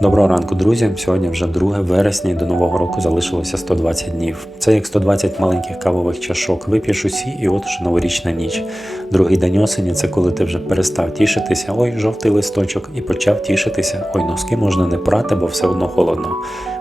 Доброго ранку, друзі. Сьогодні вже 2 вересня і до нового року залишилося 120 днів. Це як 120 маленьких кавових чашок. Вип'єш усі, і от уже новорічна ніч. Другий день осені це коли ти вже перестав тішитися, ой, жовтий листочок, і почав тішитися. Ой, носки можна не прати, бо все одно холодно.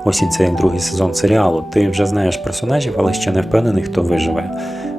Осінь це як другий сезон серіалу. Ти вже знаєш персонажів, але ще не впевнений, хто виживе.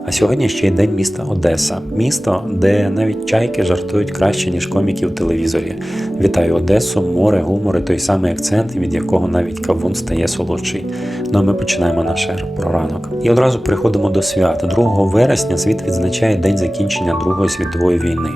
А сьогодні ще й день міста Одеса, місто, де навіть чайки жартують краще, ніж коміки в телевізорі. Вітаю Одесу, море, гумори, той самий акцент, від якого навіть кавун стає солодший. Ну а ми починаємо наш про ранок. І одразу приходимо до свята. 2 вересня світ відзначає день закінчення Другої світової війни.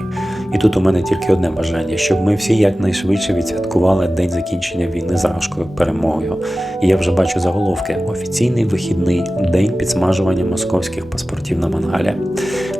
І тут у мене тільки одне бажання, щоб ми всі якнайшвидше відсвяткували день закінчення війни з рашкою перемогою. І я вже бачу заголовки: офіційний вихідний день підсмажування московських паспортів на мангалі.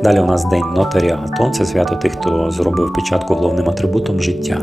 Далі у нас день нотаріату. Це свято тих, хто зробив печатку головним атрибутом життя.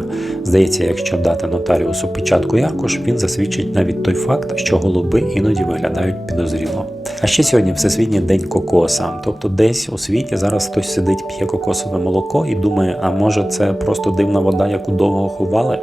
Здається, якщо дати нотаріусу печатку і він засвідчить навіть той факт, що голуби іноді виглядають підозріло. А ще сьогодні Всесвітній день кокоса. Тобто, десь у світі зараз хтось сидить, п'є кокосове молоко і думає, а може це просто дивна вода, яку довго ховали.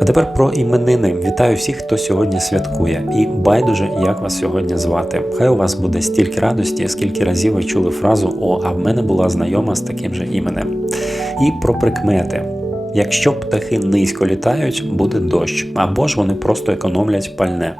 А тепер про іменини. Вітаю всіх, хто сьогодні святкує. І байдуже, як вас сьогодні звати. Хай у вас буде стільки радості, скільки разів ви чули фразу О, а в мене була знайома з таким же іменем. І про прикмети. Якщо птахи низько літають, буде дощ, або ж вони просто економлять пальне.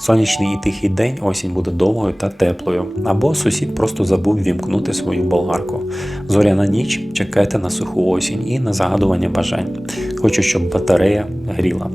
Сонячний і тихий день осінь буде довгою та теплою, або сусід просто забув вімкнути свою болгарку. Зоряна ніч чекайте на суху осінь і на загадування бажань. Хочу, щоб батарея гріла.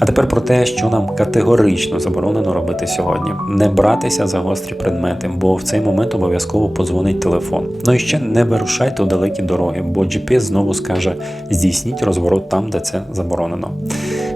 А тепер про те, що нам категорично заборонено робити сьогодні: не братися за гострі предмети, бо в цей момент обов'язково подзвонить телефон. Ну і ще не вирушайте у далекі дороги, бо GPS знову скаже: здійсніть розворот там, де це заборонено.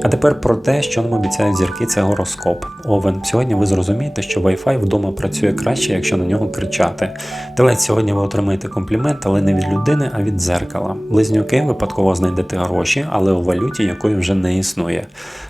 А тепер про те, що нам обіцяють зірки, це гороскоп. Овен. Сьогодні ви зрозумієте, що Wi-Fi вдома працює краще, якщо на нього кричати. Телець сьогодні ви отримаєте комплімент, але не від людини, а від дзеркала. Близнюки випадково знайдете гроші, але у валюті, якої вже не існує.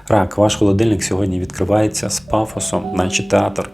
Рак, ваш холодильник сьогодні відкривається з пафосом, наче театр.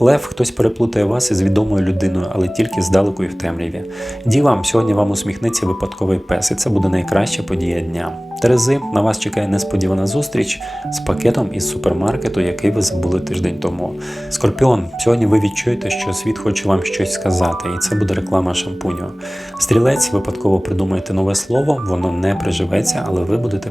Лев, хтось переплутає вас із відомою людиною, але тільки здалеку і в темряві. Дівам, сьогодні вам усміхнеться випадковий пес, і це буде найкраща подія дня. Терези, на вас чекає несподівана зустріч з пакетом із супермаркету, який ви забули тиждень тому. Скорпіон, сьогодні ви відчуєте, що світ хоче вам щось сказати, і це буде реклама шампуню. Стрілець, випадково придумаєте нове слово, воно не приживеться, але ви будете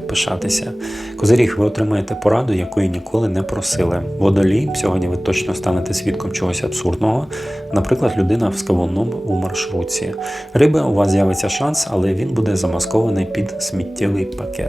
пишатися. Козиріг, ви отримаєте пораду, якої ніколи не просили. Водолій, сьогодні ви точно станете свідком чогось абсурдного, наприклад, людина в скавоном у маршрутці. Риби, у вас з'явиться шанс, але він буде замаскований під сміттєвий пакет.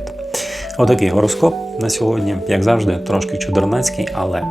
Отакий гороскоп на сьогодні, як завжди, трошки чудернацький, але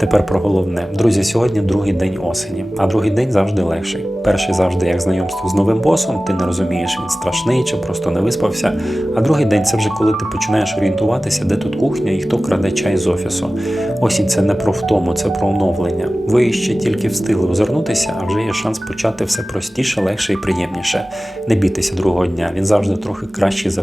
тепер про головне. Друзі, сьогодні другий день осені, а другий день завжди легший. Перший завжди як знайомство з новим босом, ти не розумієш, він страшний чи просто не виспався. А другий день це вже коли ти починаєш орієнтуватися, де тут кухня і хто краде чай з офісу. Осінь це не про втому, це про оновлення. Ви ще тільки встигли озирнутися, а вже є шанс почати все простіше, легше і приємніше. Не бійтеся другого дня, він завжди трохи кращий за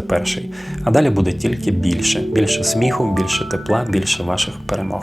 перший. А далі буде тільки більше: більше сміху, більше тепла, більше ваших перемог.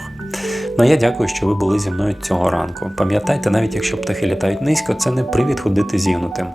Ну а я дякую, що ви були зі мною цього ранку. Пам'ятайте, навіть якщо птахи літають низько, це не привід ходити зігнутим.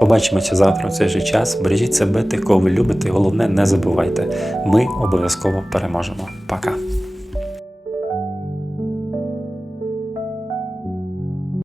Побачимося завтра у цей же час. Бережіть себе, тих, кого ви любите. Головне, не забувайте. Ми обов'язково переможемо. Пока.